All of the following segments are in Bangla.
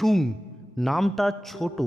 চুং, নামটা ছোট,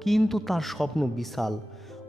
কিন্তু তার স্বপ্ন বিশাল।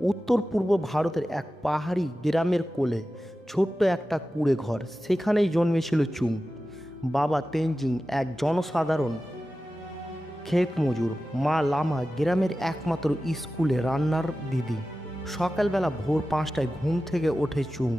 উত্তর পূর্ব ভারতের এক পাহাড়ি গ্রামের কোলে ছোট্ট একটা কুড়ে ঘর, সেখানেই জন্মেছিল চুং। বাবা তেনজিং এক জনসাধারণ ক্ষেত মজুর, মা লামা গ্রামের একমাত্র স্কুলে রান্নার দিদি। সকালবেলা ভোর পাঁচটায় ঘুম থেকে ওঠে চুং।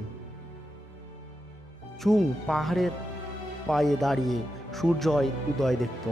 চুং পাহাড়ের পায়ে দাঁড়িয়ে সূর্য উদয় দেখত।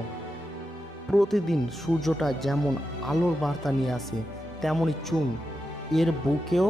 প্রতিদিন সূর্যটা যেমন আলোর বার্তা নিয়ে আসে তেমনই চুং এর বুকেও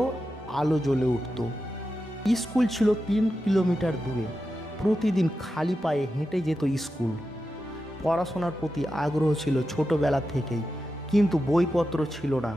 আলো জ্বলে উঠত। স্কুল ছিল তিন কিলোমিটার দূরে। প্রতিদিন খালি পায়ে হেঁটে যেত স্কুল। পড়াশোনার প্রতি আগ্রহ ছিল ছোটবেলা থেকেই, কিন্তু বইপত্র ছিল না।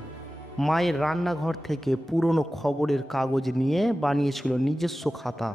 মায়ের রান্নাঘর থেকে পুরনো খবরের কাগজ নিয়ে বানিয়েছিল নিজস্ব খাতা।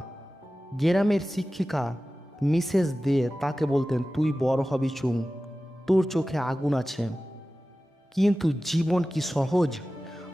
গ্রামের শিক্ষিকা মিসেস দে তাকে বলতেন, তুই বড় হবি চুং তোর চোখে আগুন আছে। কিন্তু জীবন কি সহজ?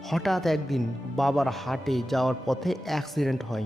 হঠাৎ একদিন বাবার হাটে যাওয়ার পথে অ্যাক্সিডেন্ট হয়।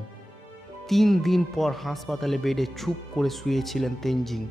তিন দিন পর হাসপাতালে বেডে চুপ করে শুয়েছিলেন তেনজিং।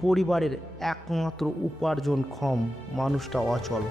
পরিবারের একমাত্র উপার্জনক্ষম মানুষটা অচল।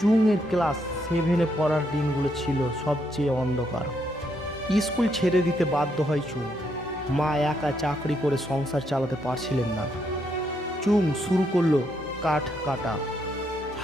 চুংয়ের ক্লাস সেভেনে পড়ার দিনগুলো ছিল সবচেয়ে অন্ধকার। স্কুল ছেড়ে দিতে বাধ্য হয় চুং মা একা চাকরি করে সংসার চালাতে পারছিলেন না। চুং শুরু করল কাঠ কাটা।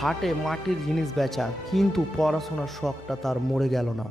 হাটে মাটির জিনিস বেচা, কিন্তু পড়াশোনার শখটা তার মরে গেল না।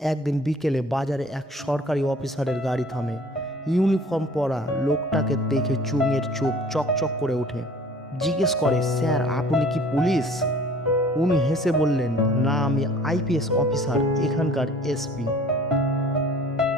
একদিন বিকেলে বাজারে এক সরকারি অফিসারের গাড়ি থামে। ইউনিফর্ম পরা লোকটাকে দেখে চুঙের চোখ চকচক করে ওঠে। জিজ্ঞেস করে, স্যার, আপনি কি পুলিশ? উনি হেসে বললেন, না, আমি আইপিএস অফিসার, এখানকার এসপি।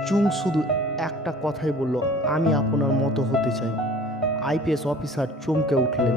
চুং শুধু একটা কথাই বলল, আমি আপনার মতো হতে চাই। আইপিএস অফিসার চমকে উঠলেন।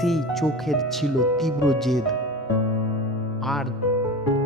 সেই চোখের ছিল তীব্র জেদ আর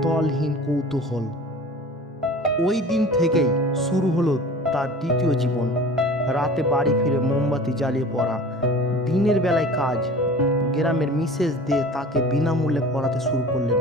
তলহীন কৌতূহল। ওই দিন থেকেই শুরু হলো তার দ্বিতীয় জীবন। রাতে বাড়ি ফিরে মোমবাতি জ্বালিয়ে পড়া। দিনের বেলায় কাজ। গ্রামের মিসেস দিয়ে তাকে বিনামূল্যে পড়াতে শুরু করলেন।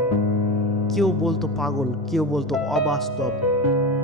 কেউ বলতো পাগল, কেউ বলতো অবাস্তব।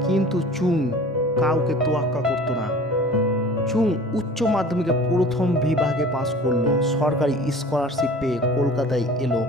কিন্তু চুং কাউকে তোয়াক্কা করতো না। চুং উচ্চ মাধ্যমিকে প্রথম বিভাগে পাশ করল। সরকারি স্কলারশিপ পেয়ে কলকাতায় এলো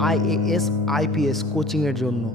আইএএস, আইপিএস কোচিংয়ের জন্য।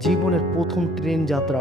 জীবনের প্রথম ট্রেন যাত্রা,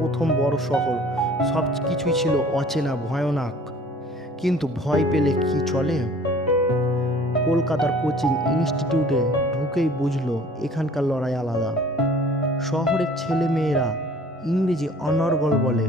প্রথম বড় শহর, সব কিছুই ছিল অচেনা, ভয়ানক। কিন্তু ভয় পেলে কি চলে? কলকাতার কোচিং ইনস্টিটিউটে ঢুকেই বুঝলো এখানকার লড়াই আলাদা। শহরের ছেলে মেয়েরা ইংরেজি অনর্গল বলে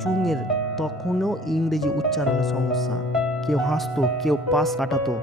চুংয়ের তখনও ইংরেজি উচ্চারণের সমস্যা। কেউ হাসতো, কেউ পাশ কাটাতো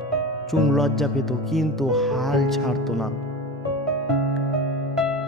চুং লজ্জা পেত, কিন্তু হাল ছাড়তো না।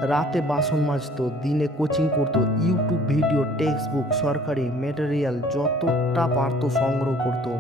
রাতে বাসন মাজতো, দিনে কোচিং করতো, ইউটিউব ভিডিও টেক্সট বুক সরকারি ম্যাটেরিয়াল যতটা পারতো সংগ্রহ করতো।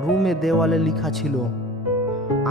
রুমে দেওয়ালে লেখা ছিল,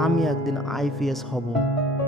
আমি একদিন আইপিএস হব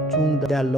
চুং দেয়াল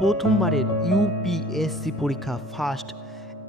প্রথমবারের ইউপিএসসি পরীক্ষা first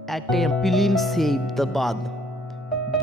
attempt film save the বাদ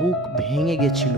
বুক ভেঙে গেছিল।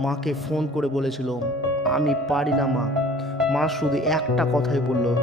মাকে ফোন করে বলেছিল, আমি পারি না, মা। মা শুধু একটা কথাই বলল,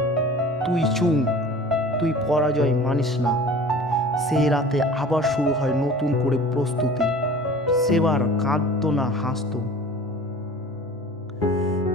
তুই চুং, তুই পরাজয় মানিস না। সেই রাতে আবার শুরু হয় নতুন করে প্রস্তুতি। সেবার কাঁদতো না, হাসতো।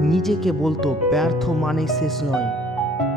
নিজেকে বলতো, ব্যর্থ মানেই শেষ নয়।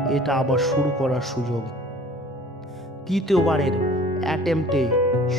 এটা আবার শুরু করার সুযোগ। তৃতীয়বারের অ্যাটেম্পটে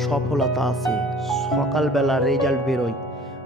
সফলতা আসে সকালবেলা রেজাল্ট বেরোয়।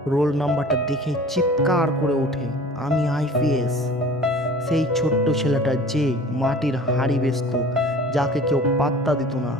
রোল নাম্বারটা দেখে চিৎকার করে ওঠে, আমি আইপিএস সেই ছোট্ট ছেলেটা যে মাটির হাঁড়ি বেচত, যাকে কেউ পাত্তা দিত না,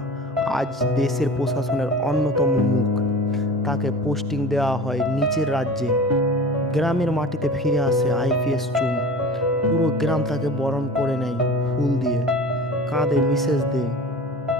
আজ দেশের প্রশাসনের অন্যতম মুখ। তাকে পোস্টিং দেওয়া হয় নিচের রাজ্যে। গ্রামের মাটিতে ফিরে আসে আইপিএস চুম পুরো গ্রাম তাকে বরণ করে নেয় ফুল দিয়ে। কাঁদে মিসেস দে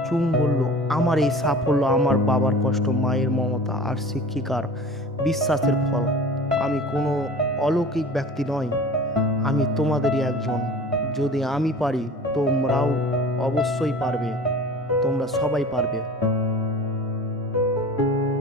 চুম বলল, আমার এই সাফল্য আমার বাবার কষ্ট, মায়ের মমতা আর শিক্ষিকার বিশ্বাসের ফল। আমি কোনো অলৌকিক ব্যক্তি নই, আমি তোমাদেরই একজন। যদি আমি পারি, তোমরাও অবশ্যই পারবে, তোমরা সবাই পারবে।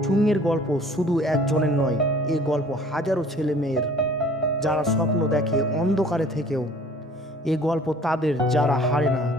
চুংয়ের গল্প শুধু একজনের নয়, এ গল্প হাজারো ছেলে মেয়ের, যারা স্বপ্ন দেখে অন্ধকারে থেকেও, এ গল্প তাদের যারা হারে না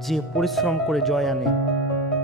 যে পরিশ্রম করে জয় আনে।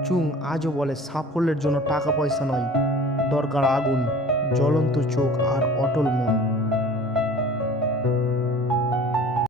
চুং আজও বলে, সাফল্যের জন্য টাকা পয়সা নয়, দরকার আগুন, জ্বলন্ত চোখ আর অটল মন।